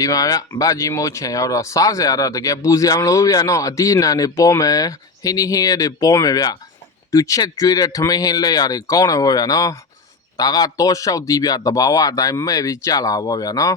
ဒီမှာဗျဗကြီးမိုးချင်ရောက်တော့စားစရာတော့တကယ်ပူစရာမလိုဗျာနော်အတီးအနံတွေပေါ်မယ်ဟင်းဒီဟင်းရဲတွေပေါ်မယ်ဗျသူချက်ကျွေးတဲ့ထမင်းဟင်းလက်ရတွေကောင်းတယ်ပေါ့ဗျာနော်ဒါကတော့လျှောက်တီးဗျတဘာဝအတိုင်းမဲ့ပြီးကြလာပေါ့ဗျာနော်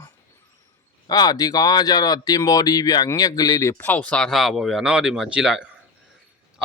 အာဒီကောင်ကကြတော့တင်ဘော်ဒီဗျငှက်ကလေးတွေဖောက်စားထားတာပေါ့ဗျာနော်ဒီမှာကြည့်လိုက်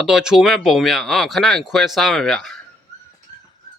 အတော်ချိုမဲ့ပုံဗျအာခဏခွဲစားမယ်ဗျ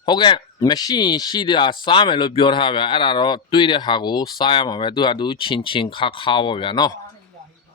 ဟုတ်ကဲ့မရှိရင်ရှိတာစားမယ်လို့ပြောထားဗျအဲ့ဒါတော့တွေးတဲ့ဟာကိုစားရမှာပဲသူကသူချင်းချင်းခါခါပေါ့ဗျာနော်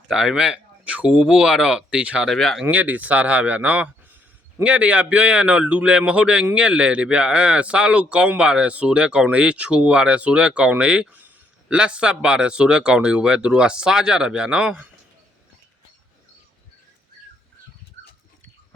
ဒါပေမဲ့ချိုးဖို့ကတော့တေချာတယ်ဗျငှက်တွေစားထားဗျာနော်ငှက်တွေကပြောရရင်တော့လူလည်းမဟုတ်တဲ့ငှက်လေတွေဗျအဲစားလို့ကောင်းပါတယ်ဆိုတဲ့ကောင်တွေချိုးပါတယ်ဆိုတဲ့ကောင်တွေလက်ဆက်ပါတယ်ဆိုတဲ့ကောင်တွေကိုပဲသူတို့ကစားကြတာဗျာနော်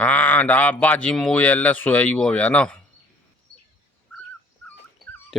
အာဒါဘာဂျီမိုးရဲ့လက်ဆွဲကြီးပေါ့ဗျာနော်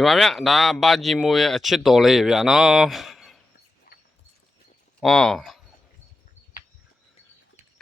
ဒီမှာဗျဒါဘာဂျီမိုးရဲ့အချစ်တော်လေးဗျာနော်အော်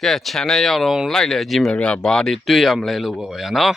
ကဲ channel ရောက်တော့လိုက်လေကြည့်မယ်ဗျဘာတွေတွေ့ရမလဲလို့ပေါ့ဗျာနော်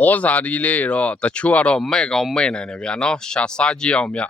ဩဇာဒီလေးတော့တချို့ကတော့မဲ့ကောင်းမဲ့နိုင်တယ်ဗျာနော်ရှာစားကြည့်အောင်ဗျ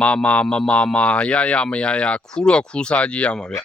မာမာမမာမာရရမရရခူးတော့ခူးစားကြည့်ရမှာဗျ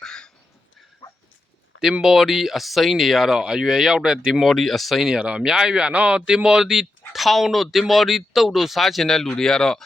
တင်ဘော်ဒီအစိမ့်တွေကတော့အရွယ်ရောက်တဲ့တင်ဘော်ဒီအစိမ့်တွေကတော့အများကြီးဗျာနော်တင်ဘော်ဒီထောင်းတို့တင်ဘော်ဒီတုတ်တို့စားချင်တဲ့လူတွေကတော့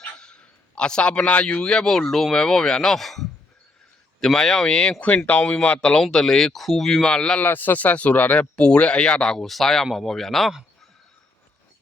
အစာပနာယူခဲ့ဖို့လိုမယ်ပေါ့ဗျာနော်ဒီမှာရောက်ရင်ခွင့်တောင်းပြီးမှတလုံးတလေခူးပြီးမှလက်လက်ဆက်ဆက်ဆိုတာတဲ့ပိုတဲ့အရာတာကိုစားရမှာပေါ့ဗျာနော်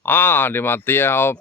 အာဒီမှာတရား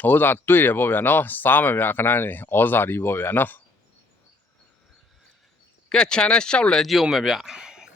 ဟိုးသာတွေ့တယ်ပေါ့ဗျာနော်စားမယ်ဗျာခဏနေဩဇာဒီပေါ့ဗျာနော် ကဲ channel ရှောက်လဲကြည့်အောင်မယ်ဗျ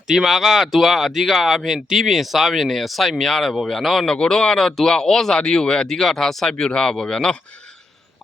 ဒီမှာက तू ကအဓိကအဖြစ်တီးပင်စားပင်နေအစိုက်များတယ်ပေါ့ဗျာနော်ငကိုတော့ကတော့ तू ကဩဇာဒီကိုပဲအဓိကထားစိုက်ပြုတ်ထားတာပေါ့ဗျာနော်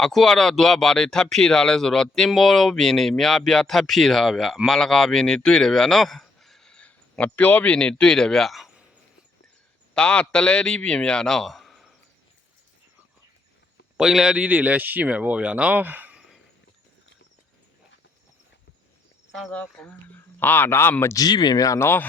အခုကတော့သူကဘာတွေထပ်ဖြည့်ထားလဲဆိုတော့တင်းမောပင်တွေများပြားထပ်ဖြည့်ထားဗျမလကာပင်တွေတွေ့တယ်ဗျနော်ငါပြောပင်တွေတွေ့တယ်ဗျဒါကတလဲဒီပင်ဗျနော်ပိန်လဲဒီတွေလည်းရှိမယ်ပေါ့ဗျာနော် စားတော့ကုန်အာဒါကမကြီးပင်ဗျနော်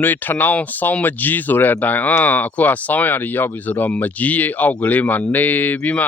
နှွေထနောင်းစောင်းမကြီးဆိုတဲ့အတိုင်းအာအခုကစောင်းရည်ရောက်ပြီဆိုတော့မကြီးရဲ့အောက်ကလေးမှာနေပြီးမှ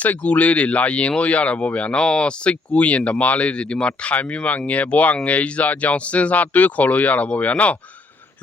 စိတ်ကူးလေးတွေလာရင်လို့ရတာပေါ့ဗျာနော်စိတ်ကူးရင်ဓမားလေးတွေဒီမှာထိုင်ပြီးမှငယ်ဘွားငယ်ကြီးစားအကြောင်းစဉ်းစားတွေးခေါ်လို့ရတာပေါ့ဗျာနော်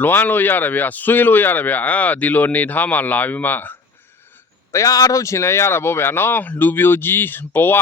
လွမ်းလို့ရတယ်ဗျာဆွေးလို့ရတယ်ဗျာအာဒီလိုနေထားမှလာပြီးမှတရားအားထုတ်ချင်လဲရတာပေါ့ဗျာနော်လူပြိုကြီးဘဝ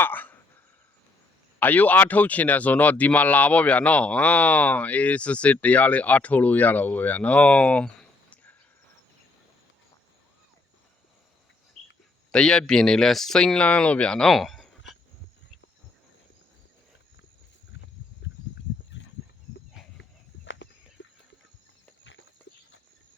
အယုအားထုတ်ချင်တယ်ဆိုတော့ဒီမှာလာပေါ့ဗျာနော်အာအေးစစ်စစ်တရားလေးအားထုတ်လို့ရတာပေါ့ဗျာနော်တရက်ပြင်နေလဲစိမ့်လန်းလို့ဗျာနော်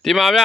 ဒီမှာဗျ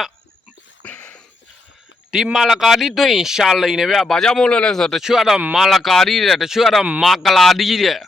ဒီမာလကာဒီတွေ့ရင်ရှာလိန်နေဗျဘာကြောင့်မို့လို့လဲဆိုတော့တချို့ကတော့မာလကာဒီတဲ့တချို့ကတော့မာကလာဒီတဲ့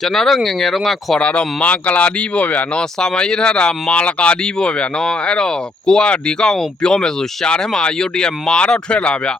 ကျွန်တော်တို့ငယ်ငယ်တုန်းကခေါ်တာတော့မာကလာဒီပေါ့ဗျာနော်စာမရေးထားတာမာလကာဒီပေါ့ဗျာနော်အဲ့တော့ကိုကဒီကောင်ကိုပြောမယ်ဆိုရှာထဲမှာရုတ်တရက်မာတော့ထွက်လာဗျ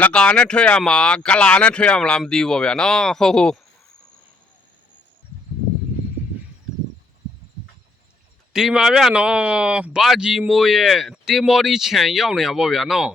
လကာနဲ့ထွက်ရမှာကလာနဲ့ထွက်ရမလားမသိဘူးပေါ့ဗျာနော်ဟုတ်ဟုတ်ဒီမှာဗျာနော်ဘာကြီးမိုးရဲ့တင်မော်ဒီချန်ရောက်နေတာပေါ့ဗျာနော်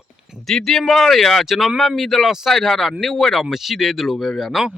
ဒီတင်မော်တွေကကျွန်တော်မှတ်မိသလောက်စိုက်ထားတာနှစ်ဝက်တော့မရှိသေးသလိုပဲဗျာနော်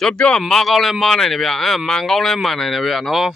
ကျွန်တော်ပြောရမာကောင်းလဲမားနိုင်တယ်ဗျာအဲမန်ကောင်းလဲမန်နိုင်တယ်ဗျာနော်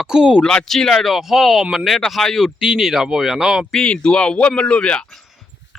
အခုလာကြည့်လိုက်တော့ဟောမနေ့တခါယူတီးနေတာပေါ့ဗျာနော်ပြီးရင် तू ကဝက်မလွတ်ဗျာ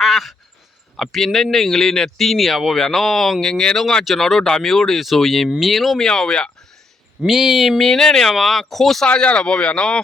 အာအပြင်းနဲ့နှိမ်ကလေးနဲ့တီးနေရပါဗျာနော်ငယ်ငယ်တုန်းကကျွန်တော်တို့ဒါမျိုးတွေဆိုရင်မြင်လို့မရဘူးဗျမြင်မြင်တဲ့နေရာမှာခိုးစားကြတာပေါ့ဗျာနော်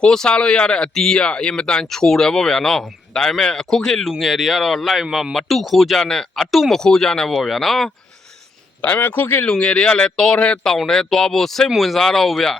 ခိုးစားလို့ရတဲ့အတီးကအင်မတန်ချိုတယ်ပေါ့ဗျာနော် ဒါပေမဲ့အခုခေတ်လူငယ်တွေကတော့လိုက်မှမတုခိုးကြနဲ့အတုမခိုးကြနဲ့ပေါ့ဗျာနော်ဒါပေမဲ့အခုခေတ်လူငယ်တွေကလည်းတောထဲတောင်ထဲသွားဖို့စိတ်ဝင်စားတော့ဘူးဗျာ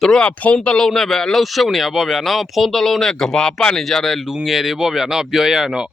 သူတို့ကဖုံးတစ်လုံးနဲ့ပဲအလုတ်ရှုပ်နေရပေါ့ဗျာနော်ဖုံးတစ်လုံးနဲ့ကဘာပတ်နေကြတဲ့လူငယ်တွေပေါ့ဗျာနော်ပြောရရင်တော့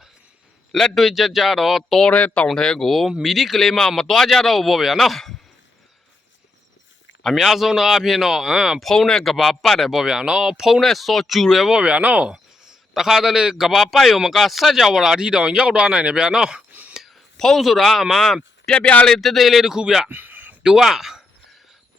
လက်တွေ့ကြကြတော့တောထဲတောင်ထဲကိုမီဒီကလေးမမသွားကြတော့ဘူးပေါ့ဗျာနော်အများဆုံးတော့အဖြစ်တော့အမ်ဖုံးနဲ့ကဘာပတ်တယ်ပေါ့ဗျာနော်ဖုံးနဲ့စော်ကျူတယ်ပေါ့ဗျာနော် တခါတလေကဘာပတ်ရုံမကစက်ကြဝဠာအထိတောင်ရောက်သွားနိုင်တယ်ဗျာနော်ဖုံးဆိုတာအမှပြက်ပြလေးတေးသေးလေးတစ်ခုဗျသူက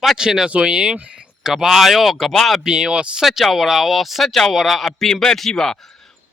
ပတ်ချင်တယ်ဆိုရင်ကဘာရောကဘာအပြင်ရောစက်ကြဝဠာရောစက်ကြဝဠာအပြင်ဘက်ထိပါ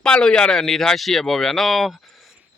ပတ်လို့ရတဲ့အနေအထားရှိရပေါ့ဗျာနော်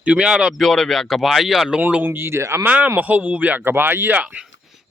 သူများတော့ပြောတယ်ဗျကဘာကြီးကလုံလုံကြီးတယ်အမှန်မဟုတ်ဘူးဗျကဘာကြီးက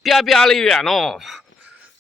ပြပြလေးဗျနော်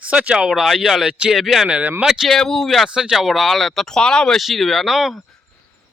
စัจ java ရာကြီးကလည်းကျယ်ပြန့်နေတယ်မကျယ်ဘူးဗျစัจ java ရာကလည်းတထွာလောက်ပဲရှိတယ်ဗျနော်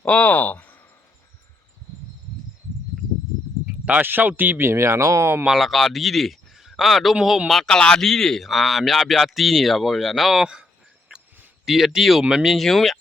ဩဒါလျှောက်တီးပြင်ဗျနော်မာလကာဒီတွေအာတို့မဟုတ်မာကလာဒီတွေအာအများအပြားတီးနေတာပေါ့ဗျာနော်ဒီအတီးကိုမမြင်ချင်ဘူးဗျ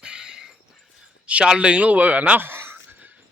ရှာလိန်လို့ပဲဗျာနော်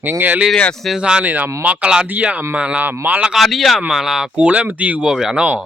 ငယ်ငယ်လေးတွေကစဉ်းစားနေတာမာကလာဒီယာအမှန်လားမာလကာဒီယာအမှန်လားကိုလည်းမသိဘူးပေါ့ဗျာနော်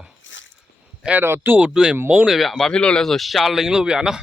အဲ့တော့သူ့ကိုတွေ့မုန်းတယ်ဗျဘာဖြစ်လို့လဲဆိုရှာလိန်လို့ဗျာနော်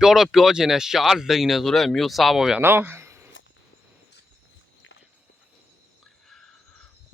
ပြောတော့ပြောချင်တယ်ရှာလိန်တယ်ဆိုတော့မျိုးစားပေါ့ဗျာနော်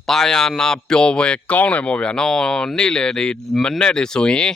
တာယာနာပျော်ပွဲကောင်းတယ်ပေါ့ဗျာနော်နေ့လေတွေမနဲ့တွေဆိုရင်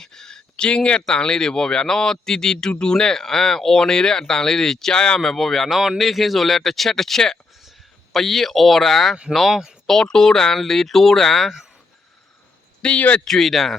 ကျင်းငက်တန်လေးတွေပေါ့ဗျာနော်တီတီတူတူနဲ့အမ်អော်နေတဲ့အတန်လေးတွေကြားရမယ်ပေါ့ဗျာနော်နေ့ခင်းဆိုလဲတစ်ချက်တစ်ချက်ပရစ်အော်ရန်နော်တောတိုးရန်လေတိုးရန်တိရွက်ကြွေတန်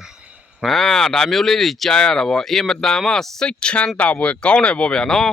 ဟာဒါမျိုးလေးတွေကြားရတာပေါ့အင်မတန်မှစိတ်ချမ်းသာပွဲကောင်းတယ်ပေါ့ဗျာနော်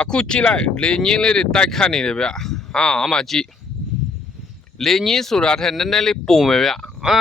အခုကြည့်လိုက်လေညင်းလေးတွေတိုက်ခတ်နေတယ်ဗျဟာအမှကြည့်လေညင်းဆိုတာထက်နည်းနည်းလေးပုံမယ်ဗျအာ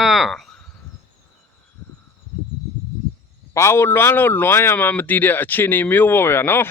ပါဝလွမ်းလို့လွမ်းရမှမသိတဲ့အခြေအနေမျိုးပေါ့ဗျာနော်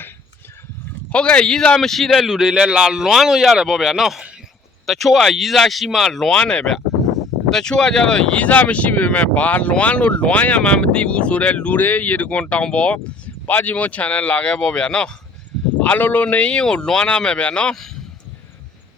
ဟုတ်ကဲ့ရီးစားမရှိတဲ့လူတွေလည်းလာလွမ်းလို့ရတယ်ပေါ့ဗျာနော်တချို့ကရီးစားရှိမှလွမ်းတယ်ဗျ တချို့ကကြတော့ရီးစားမရှိပေမဲ့ဘာလွမ်းလို့လွမ်းရမှမသိဘူးဆိုတဲ့လူတွေရေတကွန်တောင်ပေါ်ပါဂျီမို channel လာခဲ့ပေါ့ဗျာနော်အလိုလိုနေရင်ကိုလွမ်းနာမယ်ဗျာနော်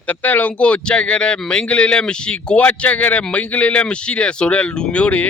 တစ်သက်လုံးကိုကြိုက်ခဲ့တဲ့ main ကလေးလည်းမရှိကိုကကြိုက်ခဲ့တဲ့ main ကလေးလည်းမရှိတဲ့ဆိုတဲ့လူမျိုးတွေ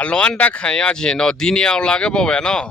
အလွမ်းတက်ခံရခြင်းတော့ဒီနေရာကိုလာခဲ့ပေါ့ဗျာနော်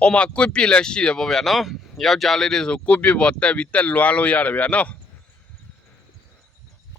ဟိုမှာကွစ်ပြစ်လည်းရှိတယ်ပေါ့ဗျာနော်ယောက်ျားလေးတွေဆိုကိုယ့်ပြစ်ပေါ်တက်ပြီးတက်လွားလို့ရတယ်ဗျာနော်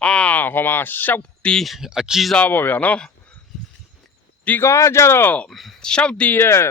အာဟိုမှာရှောက် တီအကြီးစားပေါ့ဗျာနော်ဒီကောင်ကကြတော့ရှောက်တီရဲ့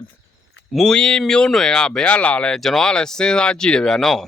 မူရင်းမျိုးနွယ်ကဘယ်ကလာလဲကျွန်တော်ကလည်းစဉ်းစားကြည့်တယ်ဗျာနော်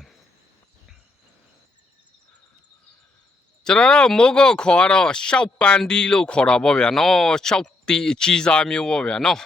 ကျွန်တော်တို့မိုးကုတ်ခေါ်တော့ရှောက်ပန်ဒီလို့ခေါ်တာပေါ့ဗျာနော်ရှောက်တီအကြီးစားမျိုးပေါ့ဗျာနော်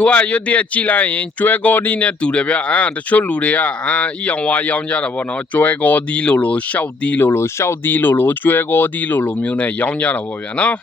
तू ကရွတ်တရက်ကြည့်လိုက်ရင်ကျွဲကောဒီနဲ့တူတယ်ဗျအာတချို့လူတွေကအာအီအောင်ဝါရောင်းကြတာပေါ့နော်ကျွဲကောဒီလို့လို့ရှောက်ဒီလို့လို့ရှောက်ဒီလို့လို့ကျွဲကောဒီလို့လို့မျိုးနဲ့ရောင်းကြတာပေါ့ဗျာနော်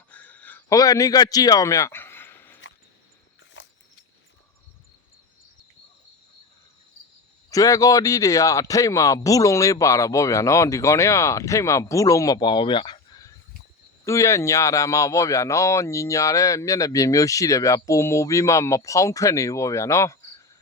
ဟုတ်ကဲ့အနိကကြည့်အောင်ဗျကျွဲကောဒီတွေကအထိတ်မှာဘူးလုံးလေးပါတာပေါ့ဗျာနော်ဒီကောင်တွေကအထိတ်မှာဘူးလုံးမပါဘူးဗျ သူ့ရဲ့ညာတံမှာပေါ့ဗျာနော်ညီညာတဲ့မျက်နှာပြင်မျိုးရှိတယ်ဗျာပုံမူပြီးမှမဖောင်းထွက်နေပေါ့ဗျာနော်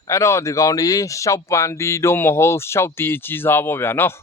အဲ့တော့ဒီကောင်ဒီရှောက်ပန်ဒီတို့မဟုတ်ရှောက်တီအကြီးစားပေါ့ဗျာနော်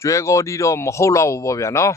ကျွဲကောဒီတော့မဟုတ်တော့ဘူးပေါ့ဗျာနော်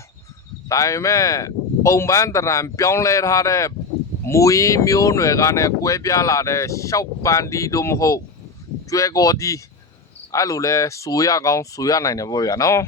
ဒါပေမဲ့ပုံပန်းတရံပြောင်းလဲထားတဲ့မူရင်းမျိုးနွယ်ကနဲ့ကွဲပြားလာတဲ့ရှောက်ပန်ဒီတို့မဟုတ်ကျွဲကောဒီအဲ့လိုလဲဆိုရကောင်းဆိုရနိုင်တယ်ပေါ့ဗျာနော်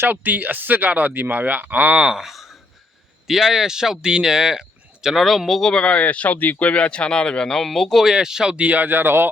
ရှောက်တီအစ်စ်ကတော့ဒီမှာဗျအာဒီရရဲ့ရှောက်တီနဲ့ကျွန်တော်တို့မိုးကုတ်ဘက်ကရဲ့ရှောက်တီကွဲပြားခြားနာတယ်ဗျာနော်မိုးကုတ်ရဲ့ရှောက်တီကကြတော့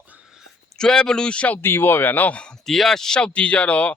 ကျွဲဘလူးရှောက်တီပေါ့ဗျာနော်ဒီကရှောက်တီကြတော့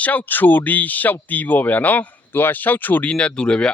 ရှောက်ချိုဒီရှောက်တီပေါ့ဗျာနော်သူကရှောက်ချိုဒီနဲ့တူတယ်ဗျ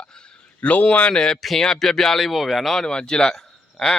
လုံးဝနဲ့ဖင်ကပြပြလေးပေါ့ဗျာနော်ဒီမှာကြည့်လိုက်အာ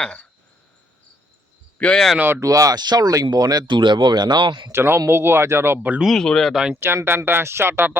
ပြောရရင်တော့သူကရှောက်လိန်ပေါ်နဲ့တူတယ်ပေါ့ဗျာနော်ကျွန်တော်မိုးကုတ်ကကြတော့ဘလူးဆိုတဲ့အတိုင်းကြမ်းတန်တန်ရှာတတ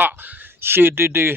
ရှေတေတေ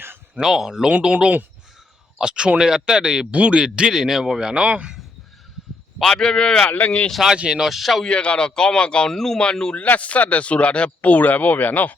နော်လုံးတုံတုံအချုံတွေအသက်တွေဘူးတွေဒစ်တွေနဲ့ပေါ့ဗျာနော်ပါပြောပြောပြလက်ငင်းစားချင်တော့ရှောက်ရက်ကတော့ကောင်းမကောင်းနှုမနှုလက်ဆက်တယ်ဆိုတာတည်းပိုတယ်ပေါ့ဗျာနော်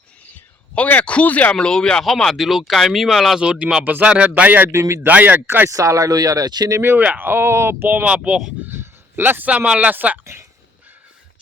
ဟုတ်ကဲ့ခူးစရာမလိုဘူးဗျဟောမှာဒီလိုကင်မိမလားဆိုဒီမှာပါဇက်ထဲဓာတ်ရိုက်တွင်ပြီးဓာတ်ရိုက်ကိုက်စားလိုက်လို့ရတဲ့အခြေအနေမျိုးဗျအော်ပေါ်မှာပေါ် လက်ဆက်မလက်ဆက်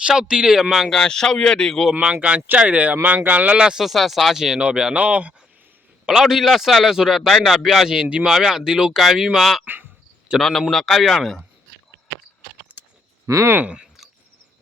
ရှောက်တီးတွေအမှန်ကန်ရှောက်ရွက်တွေကိုအမှန်ကန်ကြိုက်တယ်အမှန်ကန်လက်လက်ဆက်ဆက်စားချင်တော့ဗျာနော်ဘယ်လောက်ထိလက်ဆက်လဲဆိုတော့အတိုင်းတာပြချင်ဒီမှာဗျဒီလိုကန်ပြီးမှကျွန်တော်နမူနာကိုက်ရမယ်ဟွန်း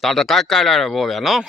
ဒါတကိုက်ကိုက်လိုက်ရပေါ့ဗျာနော်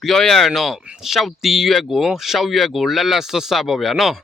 ပြောရရင်တော့ရှောက်တီးရွက်ကိုရှောက်ရွက်ကိုလက်လက်ဆက်ဆက်ပေါ့ဗျာနော်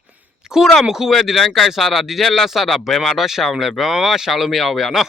ခုတော့မခုပဲဒီတိုင်းကိုက်စားတာဒီထက်လက်ဆက်တာဘယ်မှာတော့ရှာမလဲဘယ်မှာမှရှာလို့မရဘူးဗျာနော်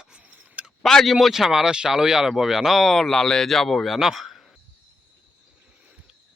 ပါကြီးမို့ချံမှာတော့ရှာလို့ရတယ်ပေါ့ဗျာနော်လာလဲကြပေါ့ဗျာနော်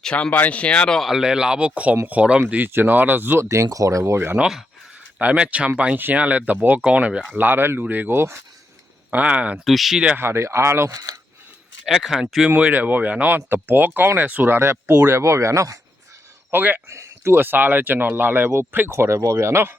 ချမ်ပိုင်ရှင်ကတော့အလဲလာဖို့ခေါ်မခေါ်တော့မသိကျွန်တော်ကတော့ဇွတ်တင်းခေါ်တယ်ပေါ့ဗျာနော်ဒါပေမဲ့ချမ်ပိုင်ရှင်ကလည်းသဘောကောင်းတယ်ဗျာလာတဲ့လူတွေကိုအာသူရှိတဲ့ဟာတွေအားလုံးအခန့်ကျွေးမွေးတယ်ပေါ့ဗျာနော်သဘောကောင်းတယ်ဆိုတာတဲ့ပိုတယ်ပေါ့ဗျာနော်ဟုတ်ကဲ့သူ့အစားလဲကျွန်တော်လာလဲဖို့ဖိတ်ခေါ်တယ်ပေါ့ဗျာနော်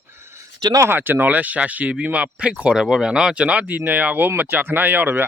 ကျွန်တော်ဟာကျွန်တော်လဲရှာရှည်ပြီးမှဖိတ်ခေါ်တယ်ပေါ့ဗျာနော်ကျွန်တော်ဒီနေရာကိုမကြခဏရောက်တယ်ဗျ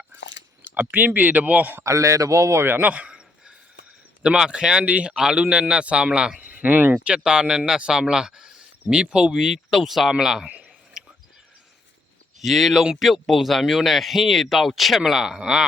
အပြင်းပြေတဘောအလဲတဘောပေါ့ဗျာနော်ဒီမှာခန်းဒီအာလူနဲ့နတ်စားမလားဟွန်းကြက်သားနဲ့နတ်စားမလားမီးဖုတ်ပြီးတုတ်စားမလားရေလုံးပြုတ်ပုံစံမျိုးနဲ့ဟင်းရည်တောက်ချက်မလားဟာ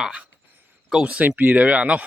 ကုတ်စင်ပြေတယ်ဗျာနော်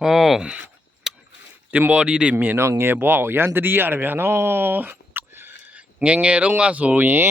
ဟော တင်ဘော်ဒီတွေမြင်တော့ငယ်ဘွားကိုရန်တရီရတယ်ဗျာနော်ငယ်ငယ်တုန်းကဆိုရင်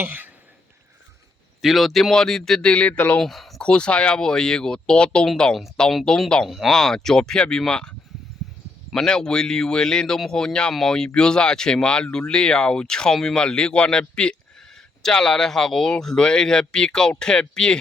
ဒီလိုတင်ဘော်ဒီတိတိလေးတစ်လုံးခိုးစားရဖို့အရေးကိုတော3000တောင်3000ဟာကြော်ဖြတ်ပြီးမှမနဲ့ဝေလီဝေလင်းတော့မဟုတ်ညမောင်ကြီးပြိုးစားအချိန်မှာလူလေးရာကိုချောင်းပြီးမှလေးကွာနဲ့ပြစ်ကြလာတဲ့ဟာကိုလွယ်အိတ်ထဲပြေးကောက်ထဲပြေး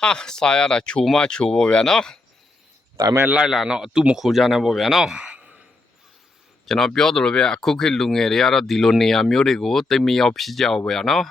ဟာစားရတာချိုမချိုပေါ့ဗျာနော်ဒါပေမဲ့လိုက်လာတော့အတုမခိုးကြနဲ့ပေါ့ဗျာနော် ကျွန်တော်ပြောသလိုဗျအခုခေတ်လူငယ်တွေကတော့ဒီလိုနေရာမျိုးတွေကိုသိပ်မရောက်ဖြစ်ကြဘူးဗျာနော်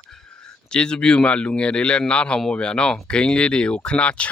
ကျေးဇူးပြုမှလူငယ်တွေလည်းနားထောင်ဖို့ဗျာနော်ဂိမ်းလေးတွေကိုခဏချ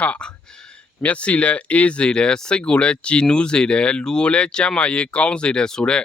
မျက်စိလည်းအေးစေတယ်စိတ်ကိုလည်းကြည်နူးစေတယ်လူကိုလည်းကျမ်းမာရေးကောင်းစေတယ်ဆိုတော့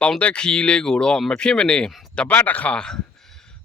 တောင်တက်ခီးလေးကိုတော့မဖြစ်မနေတပတ်တစ်ခါ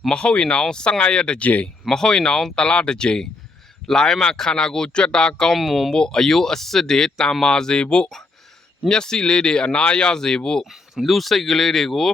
မဟုတ်ရင်တော့15ရက်တစ်ကြိမ်မဟုတ်ရင်တော့တစ်လတစ်ကြိမ်လိုင်းမှာခန္ဓာကိုယ်ကြွက်တာကောင်းမွန်ဖို့အယိုးအစစ်တွေတန်မာစေဖို့ မျက်စိလေးတွေအနာရစေဖို့လူစိတ်ကလေးတွေကို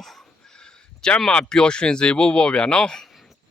ကျမ်းမာပျော်ရွှင်စေဖို့ပေါ့ဗျာနော်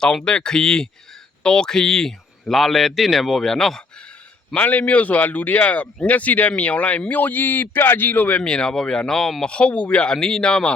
တောင်တက်ခရီးတောခရီးလာလေတင့်နေပေါ့ဗျာနော်မန္တလေးမြို့ဆိုတာလူတွေကမျက်စိထဲမြင်အောင်လိုက်မြို့ကြီးပြကြီးလို့ပဲမြင်တာပေါ့ဗျာနော်မဟုတ်ဘူးဗျာအနီးအနားမှာ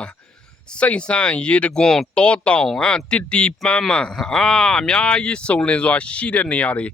စိတ်ဆန်းရေတကွန်တောတောင်ဟာတစ်တီပန်းမှအာအများကြီးစုံလင်စွာရှိတဲ့နေရာတွေ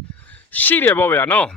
ရှိတယ်ပေါ့ဗျာနော်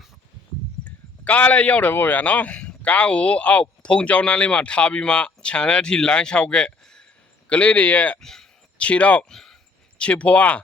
ကားလည်းရောက်တယ်ပေါ့ဗျာနော် ကားကိုအောက်ဖုံကြောင်းတန်းလေးမှာထားပြီးမှခြံတဲ့အထိလမ်းလျှောက်ခဲ့ကလေးတွေရဲ့ခြေတော့ခြေဖွား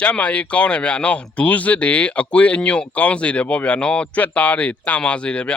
ကျမ်းမာရေးကောင်းတယ်ဗျာနော်ဒူးစစ်တွေအကွေးအညွန့်ကောင်းစေတယ်ပေါ့ဗျာနော်ကြွက်သားတွေတန်ပါစေတယ်ဗျ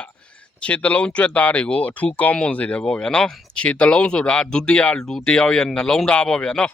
ခြေတလုံးကြွက်သားတွေကိုအထူးကောင်းမွန်စေတယ်ပေါ့ဗျာနော်ခြေတလုံးဆိုတာဒုတိယလူတစ်ယောက်ရဲ့နှလုံးသားပေါ့ဗျာနော်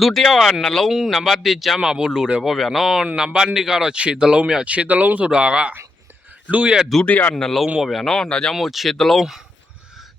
လူတစ်ယောက်ကနှလုံးနံပါတ်1ကျမ်းမာဖို့လိုတယ်ပေါ့ဗျာနော်နံပါတ်2ကတော့ခြေသလုံးမြခြေသလုံးဆိုတာက လူရဲ့ဒုတိယနှလုံးပေါ့ဗျာနော်ဒါကြောင့်မို့ခြေသလုံး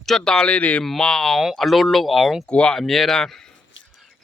ကြွက်သားလေးတွေမအောင်အလုံးလုံးအောင်ကိုကအမြဲတမ်း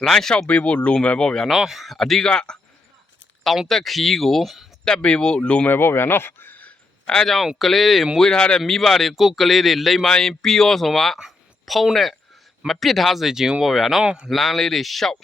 လမ်းလျှောက်ပေးဖို့လိုမယ်ပေါ့ဗျာနော်အဓိကတောင်တက်ခီးကိုတက်ပေးဖို့လိုမယ်ပေါ့ဗျာနော်အဲဒါကြောင့်ကလေးတွေမွေးထားတဲ့မိဘတွေကိုယ်ကလေးတွေလိမ်မာရင်ပြီးရောဆိုမှဖုံးနဲ့မပစ်ထားစေခြင်းဘူးပေါ့ဗျာနော်လမ်းလေးတွေရှောက်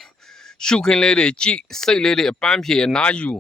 ရှုခင်းလေးတွေကြည့်စိတ်လေးတွေအပန်းဖြေအနားယူ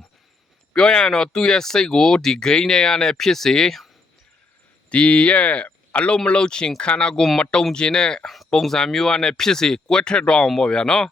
ပြောရရင်တော့သူ့ရဲ့စိတ်ကိုဒီဂိမ်းထဲရနဲ့ဖြစ်စေဒီရဲ့အလုံးမလုံးချင်ခန္ဓာကိုယ်မတုံချင်တဲ့ပုံစံမျိုးရနဲ့ဖြစ်စေကွဲထက်တော့အောင်ပေါ့ဗျာနော်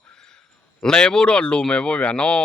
လဲဖို့တော့လိုမယ်ပေါ့ဗျာနော်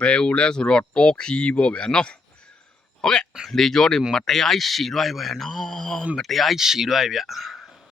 ဘယ်ဦးလဲဆိုတော့တောခီးပေါ့ဗျာနော်ဟုတ်ကဲ့လေကြောတွေမတရားကြီးရှည်သွားပြီဗျာနော်မတရားကြီးရှည်သွားပြီဗျ